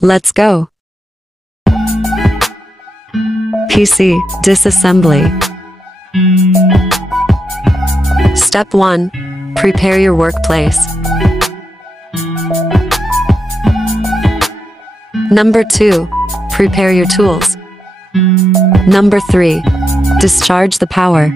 Let's go. PC Disassembly. Step 1. Prepare your workplace. Number 2. Prepare your tools. Number 3. Discharge the power.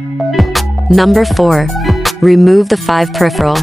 Number 4. Remove the 5 peripheral.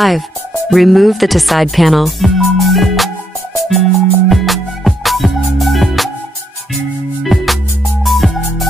Five. Remove the to side panel.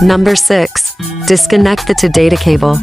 Number 6. Disconnect the to data cable.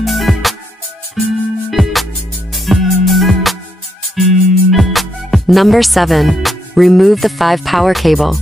Number 7. Remove the 5 power cable.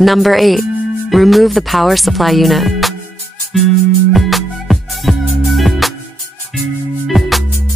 Number 8. Remove the power supply unit.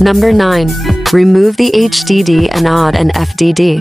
Number 9. Remove the HDD and anode and FDD.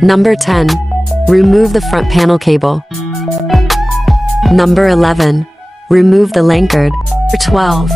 Number 10. Remove the front panel cable. Number 11. Remove the LAN card. Number 12.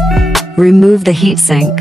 Remove the heatsink.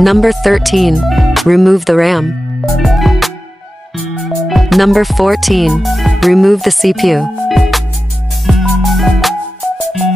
Number 13. Remove the RAM. Number 14. Remove the CPU.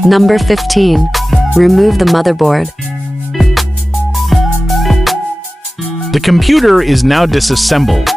Number 15. Remove the motherboard. The computer is now disassembled.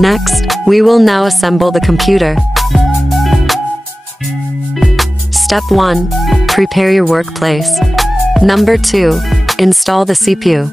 Next, we will now assemble the computer. Step 1. Prepare your workplace. Number 2. Install the CPU.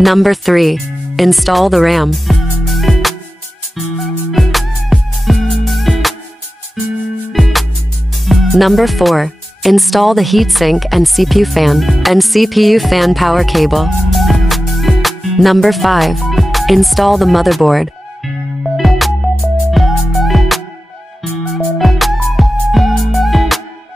Number 3. Install the RAM. Number 4. Install the heatsink and CPU fan and CPU fan power cable. Number 5. Install the motherboard.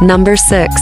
Number 6.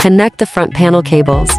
Connect the front panel cables.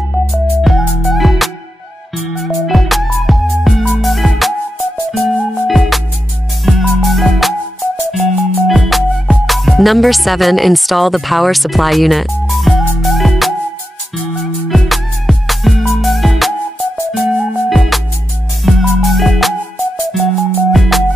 Number 7. Install the power supply unit.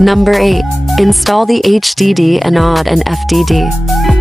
Number 8. Install the HDD anode and FDD.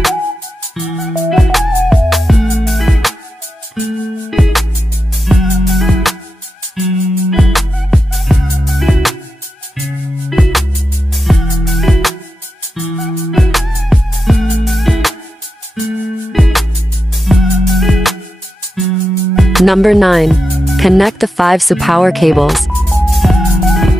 Number 9. Connect the 5 SU power cables.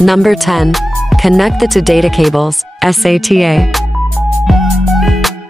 Number 10. Connect the two data cables, SATA.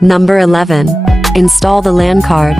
Number 11. Install the LAN card.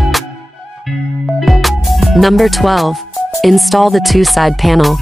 Number 12. Install the two-side panel.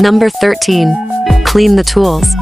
Number 13. Clean the tools.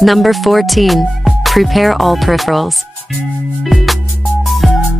Number 14. Prepare all peripherals.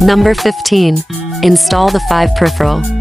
Number 15. Install the 5 peripheral.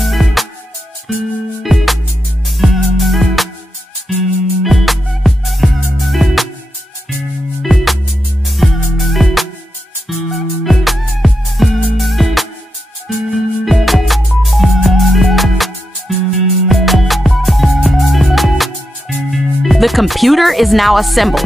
Computer is now assembled.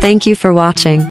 Thank you for watching.